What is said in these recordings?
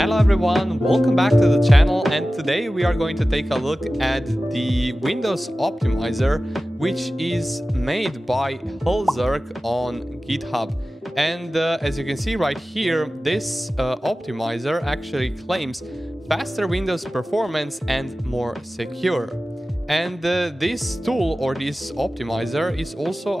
Hello everyone, welcome back to the channel and today we are going to take a look at the Windows Optimizer which is made by Hellzerg on GitHub. And uh, as you can see right here, this uh, optimizer actually claims faster Windows performance and more secure. And uh, this tool or this optimizer is also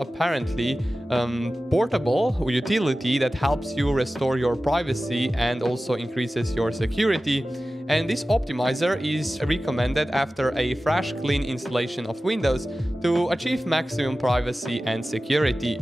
apparently um, portable utility that helps you restore your privacy and also increases your security. And this optimizer is recommended after a fresh clean installation of Windows to achieve maximum privacy and security.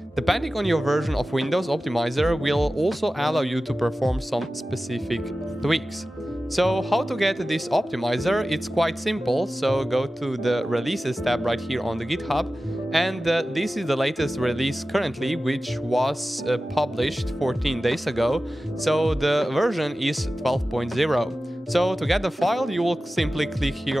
Depending on your version of Windows Optimizer will also allow you to perform some specific tweaks. So how to get this optimizer? It's quite simple. So go to the releases tab right here on the GitHub. And uh, this is the latest release currently, which was uh, published 14 days ago. So the version is 12.0. So to get the file, you will simply click here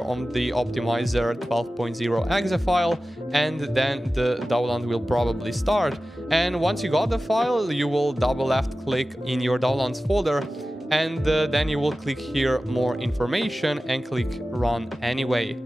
on the optimizer 12.0 exe file and then the download will probably start. And once you got the file, you will double left click in your downloads folder and uh, then you will click here more information and click run anyway.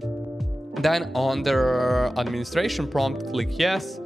Then under administration prompt, click yes.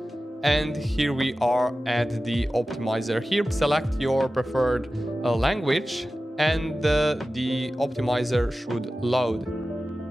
And here we are at the optimizer. Here, select your preferred uh, language and uh, the optimizer should load.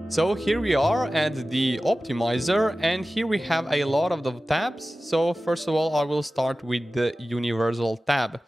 So here we are at the optimizer and here we have a lot of the tabs. So first of all, I will start with the universal tab.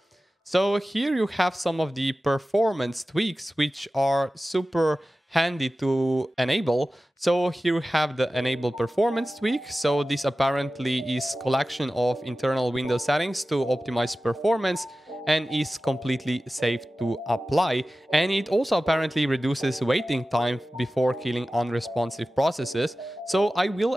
So here you have some of the performance tweaks which are super handy to enable. So here you have the enable performance tweak. So this apparently is collection of internal Windows settings to optimize performance and is completely safe to apply. And it also apparently reduces waiting time before killing unresponsive processes. So I will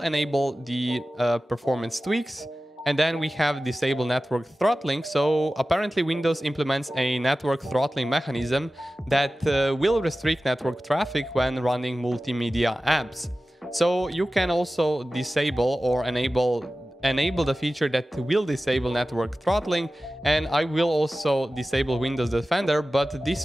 enable the uh, performance tweaks and then we have disable network throttling. So apparently Windows implements a network throttling mechanism that uh, will restrict network traffic when running multimedia apps. So you can also disable or enable enable the feature that will disable network throttling and I will also disable Windows Defender but this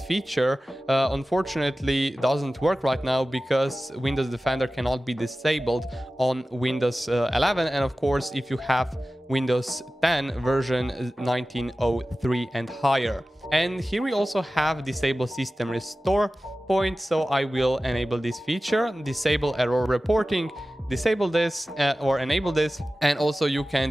feature uh, unfortunately doesn't work right now because Windows Defender cannot be disabled on Windows uh, 11 and of course if you have Windows 10 version 1903 and higher. And here we also have disable system restore point, so I will enable this feature, disable error reporting, disable this uh, or enable this, and also you can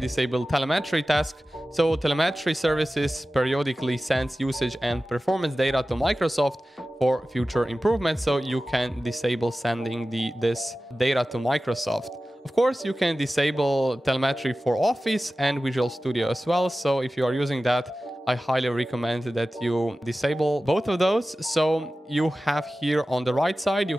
disable telemetry task. So telemetry services periodically sends usage and performance data to Microsoft for future improvements, so you can disable sending the this data to Microsoft. Of course, you can disable telemetry for Office and Visual Studio as well. So if you are using that, I highly recommend that you disable both of those. So you have here on the right side, you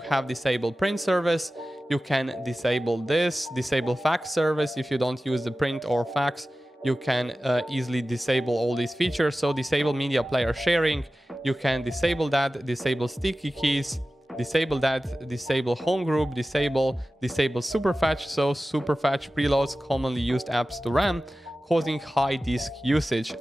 have disable print service. You can disable this, disable fax service. If you don't use the print or fax, you can uh, easily disable all these features. So disable media player sharing. You can disable that, disable sticky keys, disable that, disable home group, disable, disable superfetch. So superfetch preloads commonly used apps to RAM, causing high disk usage,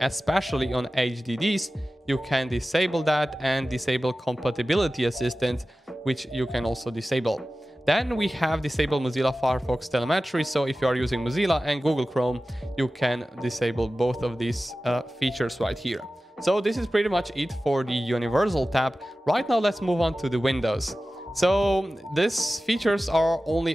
especially on HDDs. You can disable that and disable compatibility assistant, which you can also disable. Then we have disable Mozilla Firefox telemetry. So if you are using Mozilla and Google Chrome, you can disable both of these uh, features right here. So this is pretty much it for the Universal tab. Right now, let's move on to the Windows. So these features are only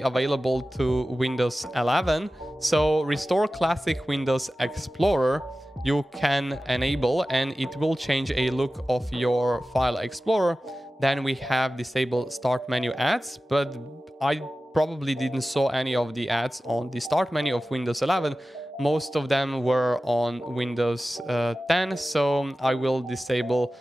available to Windows 11. So restore classic Windows Explorer you can enable and it will change a look of your file explorer. Then we have disable start menu ads, but I probably didn't saw any of the ads on the start menu of Windows 11 most of them were on Windows uh, 10, so I will disable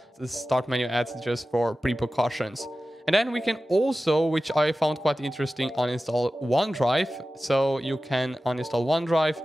the start menu ads just for precautions. And then we can also, which I found quite interesting, uninstall OneDrive. So you can uninstall OneDrive.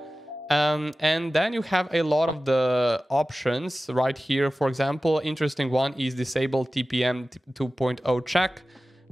Um, and then you have a lot of the options right here. For example, interesting one is disable TPM 2.0 check,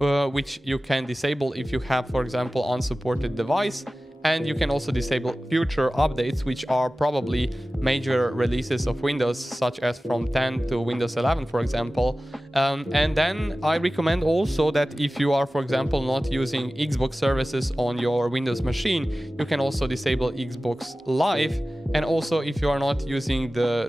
uh, which you can disable if you have, for example, unsupported device. And you can also disable future updates which are probably major releases of windows such as from 10 to windows 11 for example. Um, and then i recommend also that if you are for example not using xbox services on your windows machine you can also disable xbox live and also if you are not using the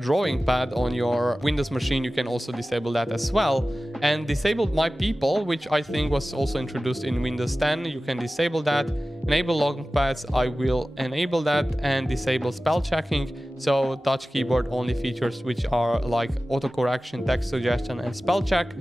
drawing pad on your windows machine you can also disable that as well. And disable my people which i think was also introduced in windows 10 you can disable that. Enable long paths i will enable that. And disable spell checking so touch keyboard only features which are like auto correction text suggestion and spell check.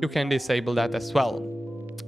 You can disable that as well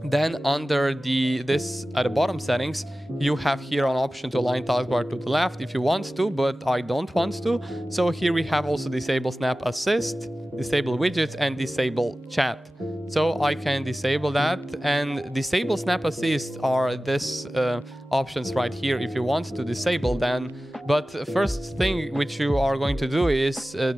then under the this at the bottom settings you have here an option to align taskbar to the left if you want to but i don't want to. So here we have also disable snap assist disable widgets and disable chat so I can disable that and disable snap assist are this uh, options right here if you want to disable them. But first thing which you are going to do is uh,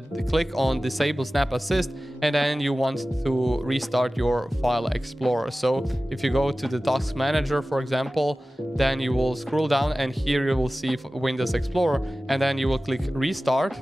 click on disable snap assist and then you want to restart your file explorer. So if you go to the task manager, for example, then you will scroll down and here you will see Windows Explorer and then you will click restart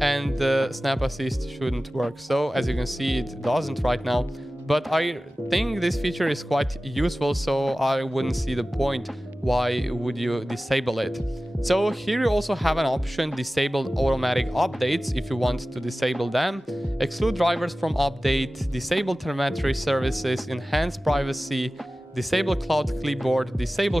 and the snap assist shouldn't work. So as you can see, it doesn't right now but I think this feature is quite useful, so I wouldn't see the point why would you disable it. So here you also have an option disable automatic updates if you want to disable them, exclude drivers from update, disable telemetry services, enhance privacy, disable cloud clipboard, disable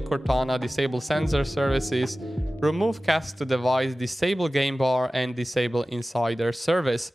Cortana, disable sensor services, remove cast to device, disable game bar and disable insider service.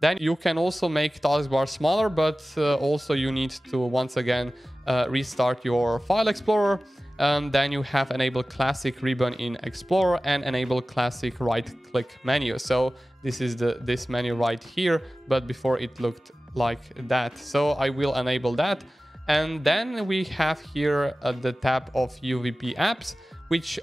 Then you can also make taskbar smaller, but uh, also you need to once again uh, restart your file explorer. Um, then you have enable classic ribbon in Explorer and enable classic right click menu. So this is the this menu right here, but before it looked like that. So I will enable that. And then we have here uh, the tab of UVP apps, which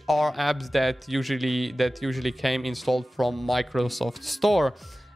are apps that usually that usually came installed from Microsoft Store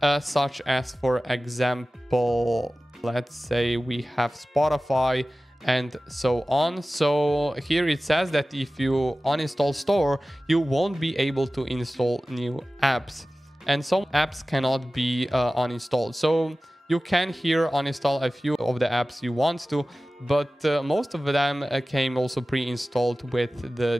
uh, such as for example, let's say we have Spotify and so on. So here it says that if you uninstall store, you won't be able to install new apps. And some apps cannot be uh, uninstalled. So you can here uninstall a few of the apps you want to, but uh, most of them uh, came also pre-installed with the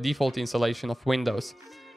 default installation of Windows.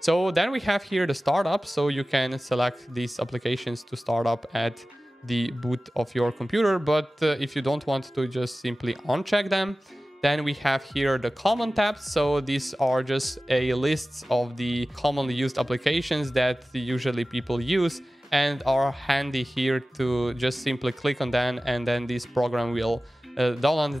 So then we have here the startup. So you can select these applications to start up at the boot of your computer. But uh, if you don't want to just simply uncheck them, then we have here the common tabs. So these are just a list of the commonly used applications that usually people use and are handy here to just simply click on them and then this program will uh, download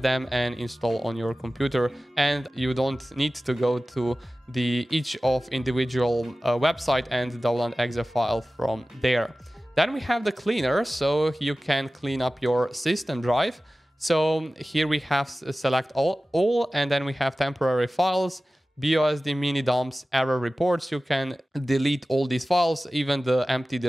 them and install on your computer. And you don't need to go to the each of individual uh, website and download exe file from there. Then we have the cleaner so you can clean up your system drive. So here we have select all, all and then we have temporary files BUSD mini dumps error reports you can delete all these files even the empty the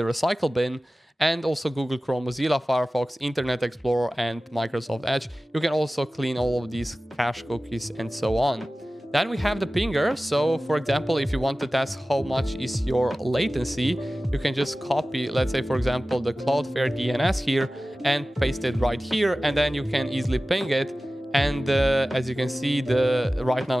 recycle bin and also Google Chrome, Mozilla Firefox, Internet Explorer, and Microsoft Edge. You can also clean all of these cache cookies and so on. Then we have the pinger. So for example, if you want to test how much is your latency, you can just copy, let's say for example, the Cloudflare DNS here and paste it right here. And then you can easily ping it. And uh, as you can see, the right now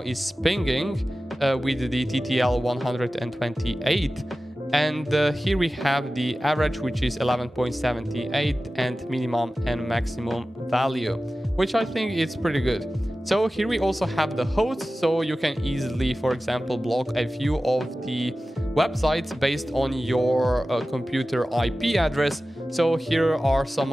is pinging uh, with the TTL 128. And uh, here we have the average, which is 11.78 and minimum and maximum value, which I think is pretty good. So here we also have the host, so you can easily, for example, block a few of the websites based on your uh, computer IP address. So here are some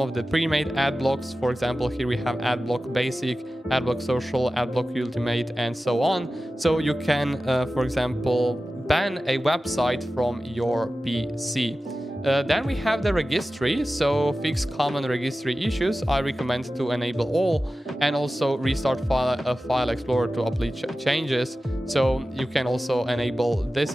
of the pre-made ad blocks. For example, here we have AdBlock Basic, AdBlock Social, AdBlock Ultimate, and so on. So you can, uh, for example, ban a website from your PC. Uh, then we have the registry, so fix common registry issues. I recommend to enable all and also restart file, uh, file explorer to apply ch changes. So you can also enable this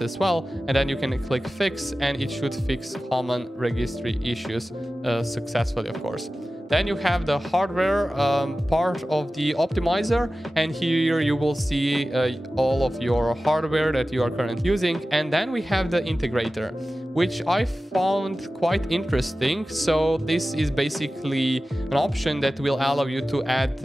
as well. And then you can click fix and it should fix common registry issues uh, successfully, of course. Then you have the hardware um, part of the optimizer. And here you will see uh, all of your hardware that you are currently using. And then we have the integrator, which I found quite interesting. So this is basically an option that will allow you to add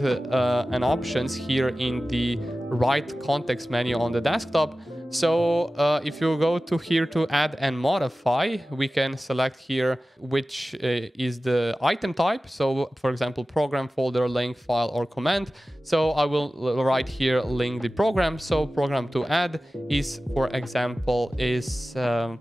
uh, an options here in the right context menu on the desktop. So uh, if you go to here to add and modify, we can select here which uh, is the item type. So for example, program folder, link, file or command. So I will write here link the program. So program to add is, for example, is um,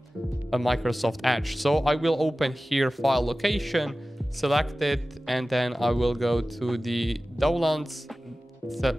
a Microsoft Edge. So I will open here file location, select it, and then I will go to the downloads,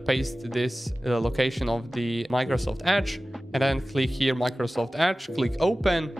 paste this uh, location of the Microsoft Edge and then click here Microsoft Edge, click open.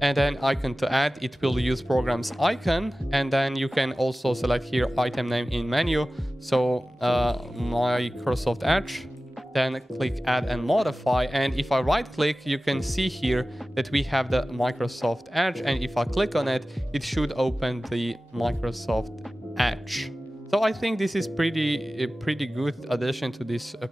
And then icon to add it will use programs icon. And then you can also select here item name in menu. So uh, Microsoft Edge then click add and modify. And if I right click you can see here that we have the Microsoft Edge. And if I click on it it should open the Microsoft Edge so I think this is pretty a pretty good addition to this uh,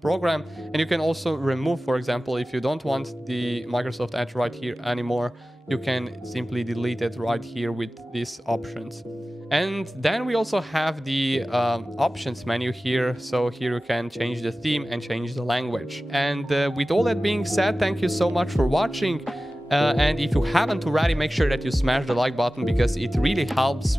program. And you can also remove, for example, if you don't want the Microsoft Edge right here anymore, you can simply delete it right here with these options. And then we also have the um, options menu here. So here you can change the theme and change the language. And uh, with all that being said, thank you so much for watching. Uh, and if you haven't already, make sure that you smash the like button because it really helps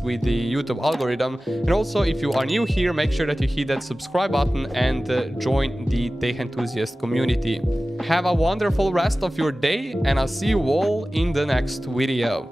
with the YouTube algorithm. And also, if you are new here, make sure that you hit that subscribe button and uh, join the tech enthusiast community. Have a wonderful rest of your day and I'll see you all in the next video.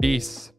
Peace.